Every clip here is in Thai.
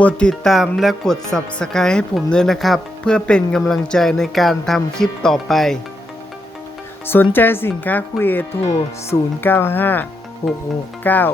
รดติดตามและกด Subscribe ให้ผมด้วยนะครับ เพื่อเป็นกำลังใจในการทำคลิปต่อไป สนใจสินค้าคุยโทร 095 669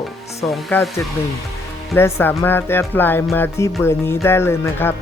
2971 และสามารถแอดไลน์มาที่เบอร์นี้ได้เลยนะครับ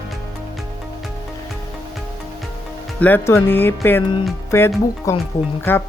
และตัวนี้เป็น Facebook ของผมครับ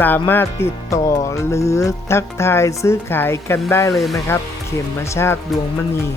สามารถติดต่อหรือทักทายซื้อขายกันได้เลยนะครับ เข็มมาชาติดวงมณี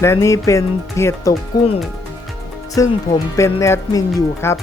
และนี่เป็นเพจตกกุ้ง ซึ่งผมเป็นแอดมินอยู่ครับ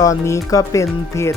ตอนนี้ก็เป็นเพจ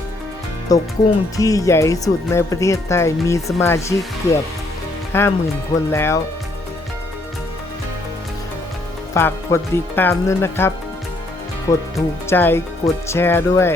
ตกกุ้งที่ใหญ่สุดในประเทศไทยมีสมาชิกเกือบ 50,000 คนแล้ว ฝากกดติดตามด้วยนะครับ กดถูกใจกดแชร์ด้วย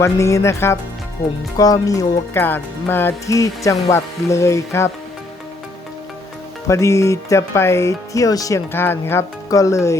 วันนี้นะครับ ผมก็มีโอกาสมาที่จังหวัดเลยครับ พอดีจะไปเที่ยวเชียงคานครับ ก็เลย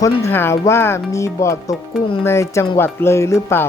ค้นหาว่ามีบ่อตกกุ้งในจังหวัดเลยหรือเปล่า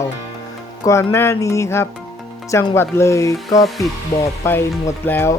ก่อนหน้านี้ครับ จังหวัดเลยก็ปิดบ่อไปหมดแล้ว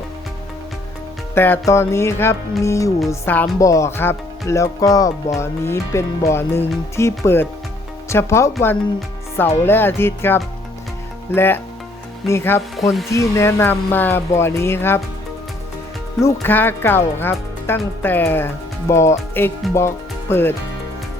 แต่ตอนนี้ครับมีอยู่ 3 บ่อครับ แล้วก็บ่อนี้เป็นบ่อหนึ่งที่เปิด เฉพาะวันเสาร์และอาทิตย์ครับ และนี่ครับคนที่แนะนำมาบ่อนี้ครับ ลูกค้าเก่าครับ ตั้งแต่บ่อ Xbox เปิด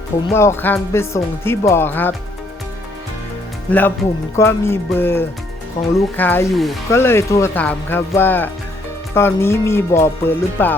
ผมเอาคันไปส่งที่บ่อครับ แล้วผมก็มีเบอร์ของลูกค้าอยู่ก็เลยโทรถามครับว่า ตอนนี้มีบ่อเปิดหรือเปล่า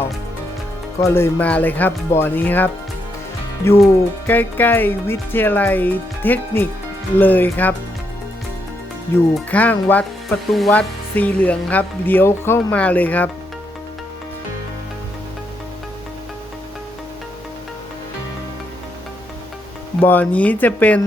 ก็เลยมาเลยครับบ่อนี้ครับ อยู่ใกล้ๆวิทยาลัยเทคนิคเลยครับ อยู่ข้างวัดประตูวัดสีเหลืองครับเลี้ยวเข้ามาเลยครับ บ่อนี้จะเป็น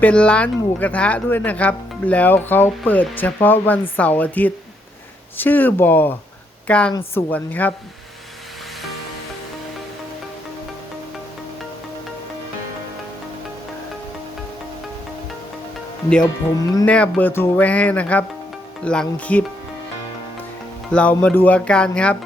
เป็นร้านหมูกระทะด้วยนะครับ แล้วเขาเปิดเฉพาะวันเสาร์อาทิตย์ ชื่อบ่อกลางสวนครับ เดี๋ยวผมแนบเบอร์โทรไว้ให้นะครับ หลังคลิป เรามาดูอาการครับ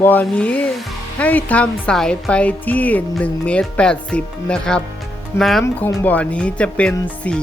บ่อนี้ ให้ทำสายไปที่1เมตร80 นะครับ น้ำของบ่อนี้จะเป็นสี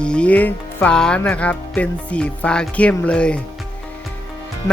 ฟ้านะครับ เป็นสีฟ้าเข้มเลย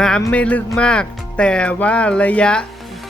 น้ำไม่ลึกมาก แต่ว่าระยะ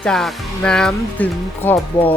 จากน้ำถึงขอบบ่อ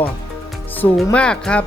สูงมากครับ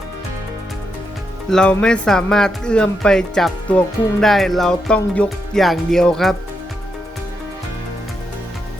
เราไม่สามารถเอื้อมไปจับตัวกุ้งได้เราต้องยกอย่างเดียวครับ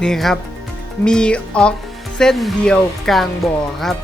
นี่ครับ มีออก เส้นเดียวกลางบ่อครับ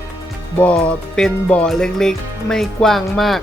บ่อเป็นบ่อเล็กๆ ไม่กว้างมาก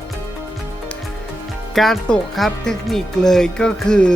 การตกครับเทคนิคเลยก็คือ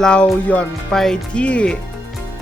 เราหย่อนไปที่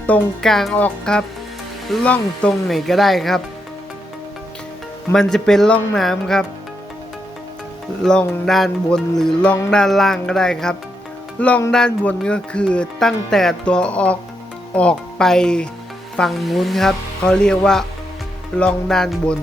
ตรงกลางออกครับล่องตรงไหนก็ได้ครับ มันจะเป็นล่องน้ำครับล่องด้านบนหรือล่องด้านล่างก็ได้ครับล่องด้านบนก็คือตั้งแต่ตัวออกออกไป ฝั่งนู้นครับเขาเรียกว่าล่องด้านบน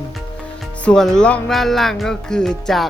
ส่วนล่องด้านล่างก็คือจาก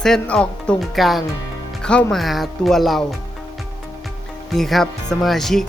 เส้นออกตรงกลางเข้ามาหาตัวเรา นี่ครับสมาชิก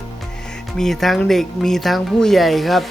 มีทั้งเด็กมีทั้งผู้ใหญ่ครับ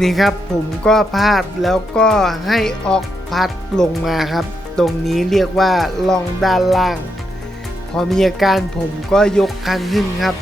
นี่ครับผมก็พาดแล้วก็ให้ออกพัดลงมาครับ ตรงนี้เรียกว่าล่องด้านล่าง อมีอาการผมก็ยกคันขึ้นครับ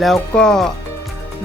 แล้วก็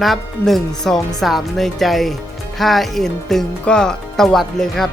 นับ 1 2 3 ในใจ ถ้าเอ็นตึงก็ตวัดเลยครับ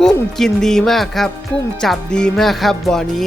กุ้งกินดีมากครับ กุ้งจับดีมากครับบ่อนี้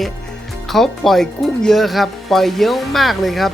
เขาปล่อยกุ้งเยอะครับ ปล่อยเยอะมากเลยครับ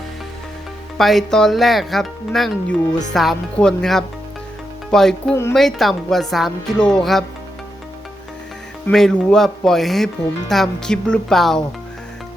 ไปตอนแรกครับนั่งอยู่ 3 คนครับ ปล่อยกุ้งไม่ต่ำกว่า 3 กิโลครับ ไม่รู้ว่าปล่อยให้ผมทำคลิปหรือเปล่า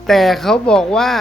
แต่เขาบอกว่า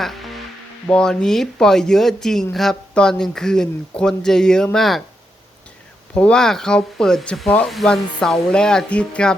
บ่อนี้ปล่อยเยอะจริงครับ ตอนกลางคืนคนจะเยอะมาก เพราะว่าเขาเปิดเฉพาะวันเสาร์และอาทิตย์ครับ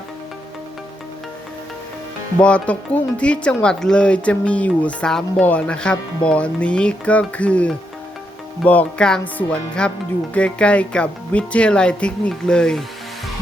บ่อตกกุ้งที่จังหวัดเลยจะมีอยู่ 3 บ่อนะครับ บ่อนี้ก็คือบ่อกลางสวนครับอยู่ใกล้ๆกับวิทยาลัยเทคนิคเลย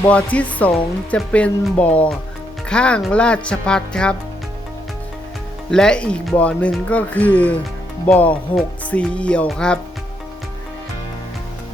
บ่อที่ 2 จะเป็นบ่อข้างราชพัฒครับ และอีกบ่อหนึ่งก็คือบ่อหกสีเอี่ยวครับ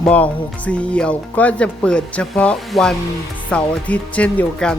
บ่อหกสีเอี่ยวก็จะเปิดเฉพาะวันเสาร์อาทิตย์เช่นเดียวกัน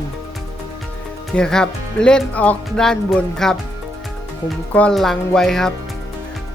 เนี่ยครับเล่นออกด้านบนครับ ผมก็ลังไว้ครับ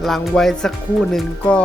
ลังไว้สักครู่หนึ่งก็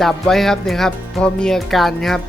จับไว้ครับเนี่ยครับ พอมีอาการครับ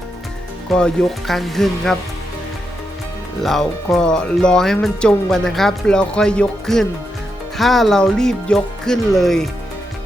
ก็ยกคันขึ้นครับ เราก็รอให้มันจมก่อนนะครับ แล้วค่อยยกขึ้น ถ้าเรารีบยกขึ้นเลย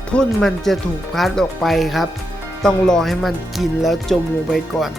ทุ่นมันจะถูกพัดออกไปครับ ต้องรอให้มันกินแล้วจมลงไปก่อน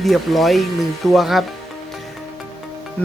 เรียบร้อยอีกหนึ่งตัวครับ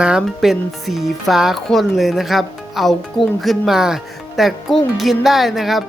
น้ำเป็นสีฟ้าข้นเลยนะครับ เอากุ้งขึ้นมา แต่กุ้งกินได้นะครับ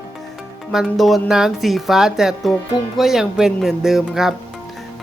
มันโดนน้ำสีฟ้าแต่ตัวกุ้งก็ยังเป็นเหมือนเดิมครับ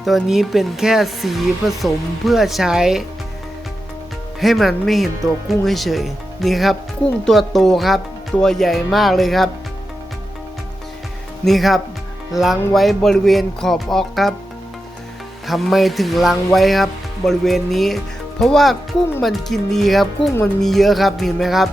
ตัวนี้เป็นแค่สีผสมเพื่อใช้ ให้มันไม่เห็นตัวกุ้งเฉยๆ นี่ครับกุ้งตัวโตครับ ตัวใหญ่มากเลยครับ นี่ครับล้างไว้บริเวณขอบออกครับทำไมถึงล้างไว้ครับ บริเวณนี้ เพราะว่ากุ้งมันกินดีครับ กุ้งมันมีเยอะครับเห็นไหมครับ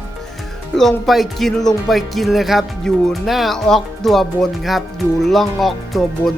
ลงไปกินลงไปกินเลยครับ อยู่หน้าออกตัวบนครับ อยู่ล่องออกตัวบน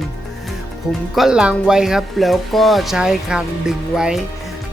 ผมก็ล้างไว้ครับ แล้วก็ใช้คันดึงไว้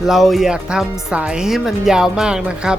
เราอยากทำสายให้มันยาวมากนะครับ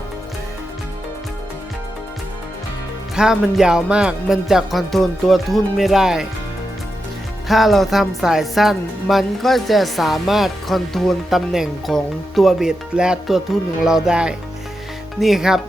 ถ้ามันยาวมากมันจะคอนโทรลตัวทุ่นไม่ได้ ถ้าเราทำสายสั้น มันก็จะสามารถคอนโทรลตำแหน่งของตัวเบ็ดและตัวทุ่นของเราได้ นี่ครับ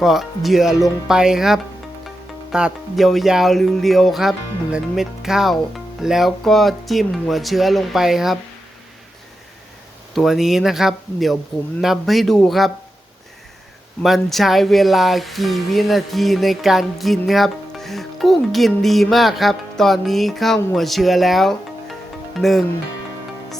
ก็เหยื่อลงไปครับ ตัดยาวๆเรียวๆครับ เหมือนเม็ดข้าวแล้วก็จิ้มหัวเชื้อลงไปครับ ตัวนี้นะครับ เดี๋ยวผมนำให้ดูครับ มันใช้เวลากี่วินาทีในการกินครับ กุ้งกินดีมากครับ ตอนนี้เข้าหัวเชื้อแล้ว 1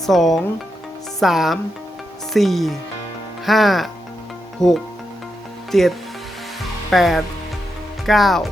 2 3 4 5 6 7 8 9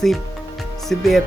10 11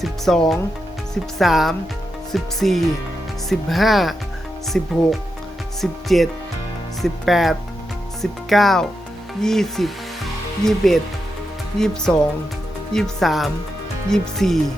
12 13 14 15 16 17 18 19 20 21 22 23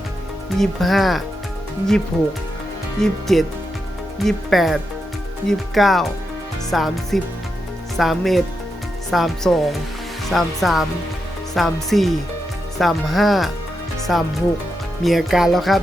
24 25 26 27 28 29 30 31 32 33 34 35 36มีอาการแล้วครับ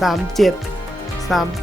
37 38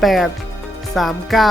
39 40 41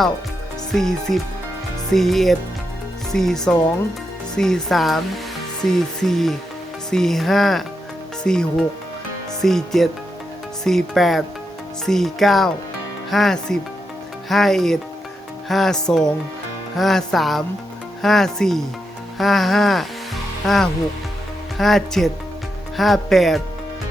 42 43 44 45 46 47 48 49 50 51 52 53 54 55 56 57 58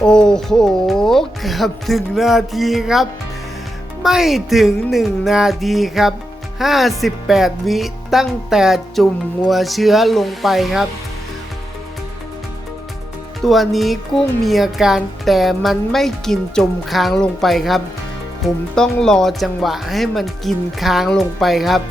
โอ้โหเกือบถึงนาทีครับ ไม่ถึง1นาทีครับ 58 วิตั้งแต่จุ่มหัวเชื้อลงไปครับ ตัวนี้กุ้งมีอาการแต่มันไม่กินจมค้างลงไปครับ ผมต้องรอจังหวะให้มันกินค้างลงไปครับ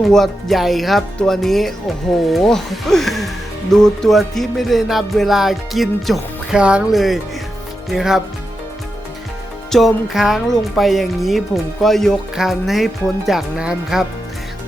ตัวใหญ่ครับตัวนี้โอ้โห ดูตัวที่ไม่ได้นับเวลากินจมค้างเลยนี่ครับ จมค้างลงไปอย่างนี้ ผมก็ยกคันให้พ้นจากน้ำครับ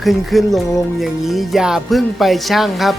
ขึ้นขึ้นลงลงอย่างนี้ อย่าพึ่งไปช่างครับ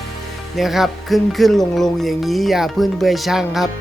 เนี่ยครับขึ้นขึ้นลงลงอย่างนี้ อย่าพึ่งไปช่างครับ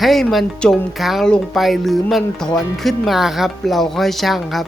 ให้มันจมค้างลงไปหรือมันถอนขึ้นมาครับ เราค่อยช่างครับ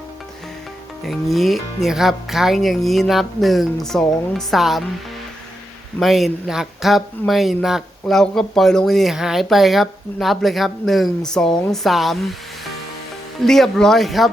อย่างนี้เนี่ยครับค้างอย่างนี้นับ 1 2 3ไม่หนักครับไม่หนักเราก็ปล่อยลงนี่หายไปครับ นับเลยครับ 1 2 3 เรียบร้อยครับ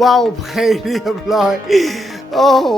ว่าวไปเรียบร้อย โอ้โห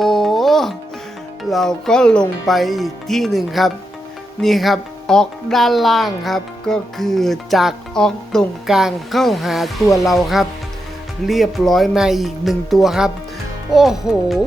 เราก็ลงไปอีกที่หนึ่งครับ นี่ครับออกด้านล่างครับ ก็คือจากออกตรงกลางเข้าหาตัวเราครับ เรียบร้อยมาอีกหนึ่งตัวครับ โอ้โห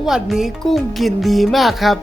วันนี้กุ้งกินดีมากครับ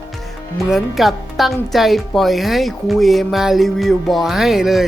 เหมือนกับตั้งใจปล่อยให้ครูเอมารีวิวบ่อให้เลย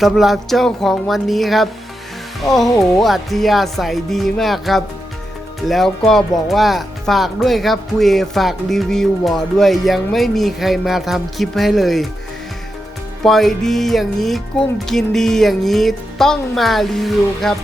สำหรับเจ้าของวันนี้ครับ โอ้โห อัธยาศัยดีมากครับ แล้วก็บอกว่าฝากด้วยครับครูเอฝากรีวิวบ่อด้วยยังไม่มีใครมาทำคลิปให้เลย ปล่อยดีอย่างนี้กุ้งกินดีอย่างนี้ต้องมารีวิวครับ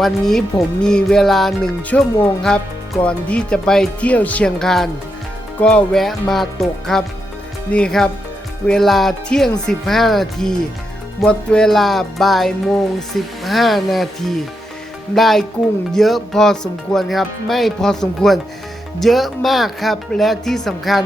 วันนี้ผมมีเวลาหนึ่งชั่วโมงครับ ก่อนที่จะไปเที่ยวเชียงคานก็แวะมาตกครับ นี่ครับ เวลาเที่ยง 15 นาที หมดเวลาบ่ายโมง 15 นาที ได้กุ้งเยอะพอสมควรครับ ไม่พอสมควรเยอะมากครับ และที่สำคัญ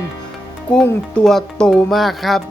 กุ้งตัวโตมากครับ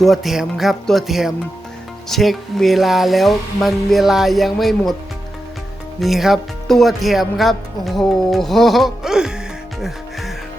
ตัวแถมครับตัวแถมเช็คเวลาแล้วมันเวลายังไม่หมด นี่ครับ ตัวแถมครับ โอ้โห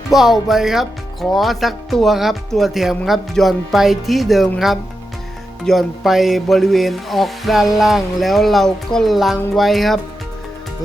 เบาไปครับ ขอสักตัวครับ ตัวแถมครับย่อนไปที่เดิมครับ หย่อนไปบริเวณออกด้านล่างแล้วเราก็ลังไว้ครับ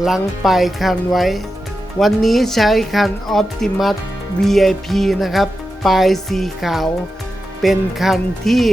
ลังปลายคันไว้ วันนี้ใช้คัน Optimus VIP นะครับปลายสีขาว เป็นคันที่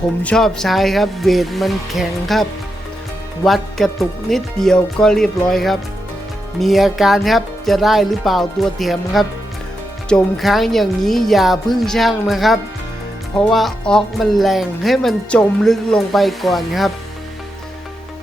ผมชอบใช้ครับเวทมันแข็งครับ วัดกระตุกนิดเดียวก็เรียบร้อยครับ มีอาการครับจะได้หรือเปล่าตัวเทียมครับ จมค้างอย่างนี้อย่าพึ่งช่างนะครับ เพราะว่าออกมันแรงให้มันจมลึกลงไปก่อนครับ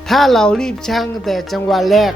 ถ้าเรารีบช่างแต่จังหวะแรก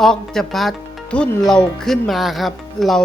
ออกจะพัดทุ่นเราขึ้นมาครับ เรา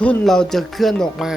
ทุ่นเราจะเคลื่อนออกมา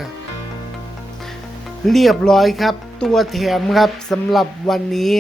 เรียบร้อยครับ ตัวแถมครับสำหรับวันนี้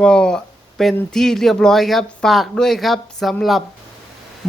ก็เป็นที่เรียบร้อยครับ ฝากด้วยครับสำหรับ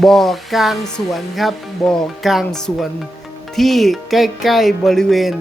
บ่อกลางสวนครับบ่อกลางสวน ที่ใกล้ ๆ บริเวณ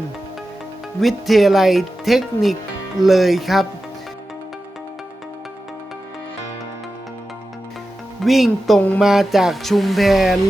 วิทยาลัยเทคนิคเลยครับ วิ่งตรงมาจากชุมแพ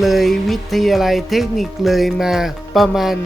เลยวิทยาลัยเทคนิคเลยมาประมาณ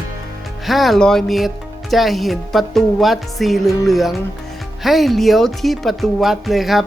500 เมตร จะเห็นประตูวัดสีเหลืองๆให้เลี้ยวที่ประตูวัดเลยครับ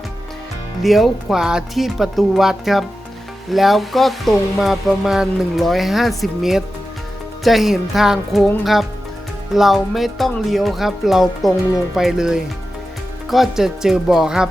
เลี้ยวขวาที่ประตูวัดครับ แล้วก็ตรงมาประมาณ 150 เมตร จะเห็นทางโค้งครับ เราไม่ต้องเลี้ยวครับ เราตรงลงไปเลย ก็จะเจอบ่อครับ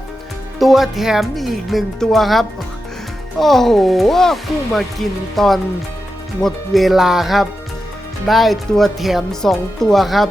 ตัวแถมอีกหนึ่งตัวครับ โอ้โหกุ้งมากินตอนหมดเวลาครับ ได้ตัวแถม 2 ตัวครับ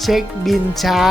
เช็คบินช้า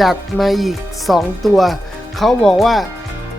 จัดมาอีก 2 ตัว เขาบอกว่า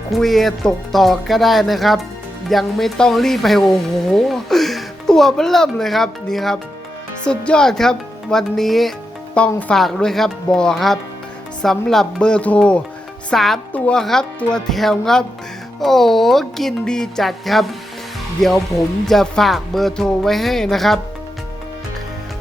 คุยตกต่อก็ได้นะครับ ยังไม่ต้องรีบไปโอ้โห ตัวมันเริ่มเลยครับนี่ครับ สุดยอดครับ วันนี้ต้องฝากด้วยครับบอครับสำหรับเบอร์โทร 3 ตัวครับ ตัวแถมครับ โอ้กินดีจัดครับ เดี๋ยวผมจะฝากเบอร์โทรไว้ให้นะครับ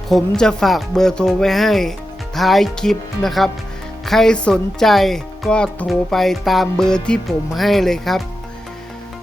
ผมจะฝากเบอร์โทรไว้ให้ท้ายคลิปนะครับ ใครสนใจก็โทรไปตามเบอร์ที่ผมให้เลยครับ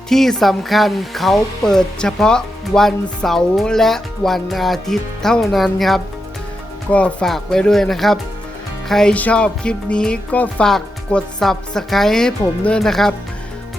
ที่สำคัญเขาเปิดเฉพาะวันเสาร์และวันอาทิตย์เท่านั้นครับ ก็ฝากไว้ด้วยนะครับ ใครชอบคลิปนี้ก็ฝากกด Subscribe ให้ผมด้วยนะครับ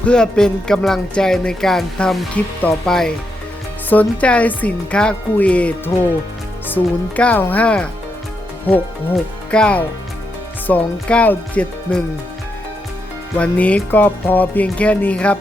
เพื่อเป็นกำลังใจในการทำคลิปต่อไป สนใจสินค้ากุเอโทร 0956692971 วันนี้ก็พอเพียงแค่นี้ครับ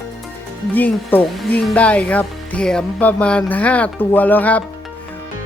ยิ่งตกยิ่งได้ครับ แถมประมาณ 5 ตัวแล้วครับ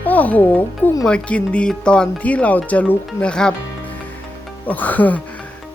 โอ้โห กุ้งมากินดีตอนที่เราจะลุกนะครับ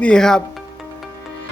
นี่ครับ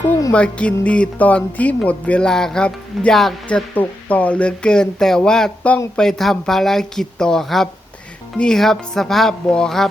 กุ้งมากินดีตอนที่หมดเวลาครับ อยากจะตกต่อเหลือเกิน แต่ว่าต้องไปทำภารกิจต่อครับ นี่ครับสภาพบ่อครับ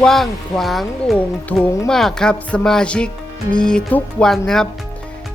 กว้างขวางโอ่งโถงมากครับ สมาชิกมีทุกวันครับ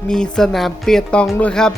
มีสนามเปียตองด้วยครับ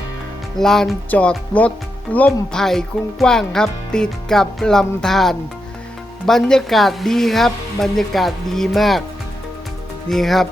ลานจอดรถล่มไผ่กว้างๆครับ ติดกับลำธารบรรยากาศดีครับ บรรยากาศดีมาก นี่ครับ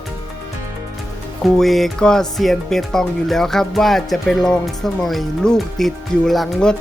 กูเอก็เซียนเปตองอยู่แล้วครับว่าจะไปลองสักหน่อยลูกติดอยู่หลังรถ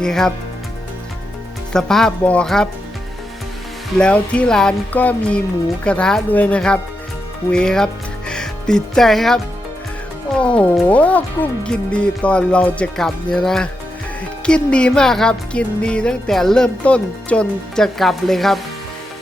นี่ครับ สภาพบอครับ แล้วที่ร้านก็มีหมูกระทะด้วยนะครับกูเอครับ ติดใจครับ โอ้โหกุ้งกินดีตอนเราจะกลับเนี่ยนะ กินดีมากครับ กินดีตั้งแต่เริ่มต้นจนจะกลับเลยครับ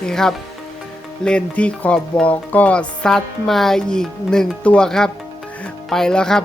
นี่ครับ เล่นที่ขอบบอกก็ซัดมาอีกหนึ่งตัวครับ ไปแล้วครับ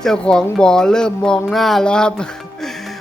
เจ้าของบ่อเริ่มมองหน้าแล้วครับ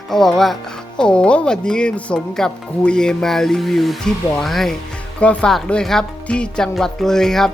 เขาบอกว่า โอ้วันนี้สมกับครูเอมารีวิวที่บ่อให้ ก็ฝากด้วยครับที่จังหวัดเลยครับ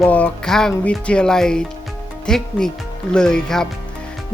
บ่อข้างวิทยาลัย เทคนิคเลยครับ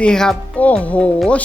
นี่ครับ โอ้โห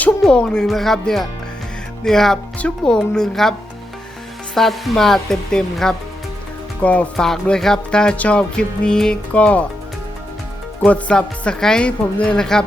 ชั่วโมงหนึ่งนะครับเนี่ยนี่ครับชั่วโมงหนึ่งครับซัดมาเต็มๆครับ ก็ฝากด้วยครับ ถ้าชอบคลิปนี้ก็กด subscribe ให้ผมด้วยนะครับ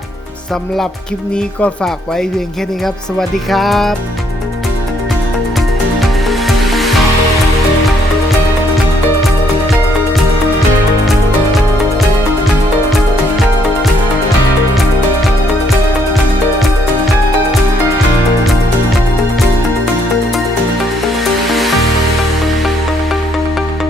สำหรับคลิปนี้ก็ฝากไว้เพียงแค่นี้ครับ สวัสดีครับ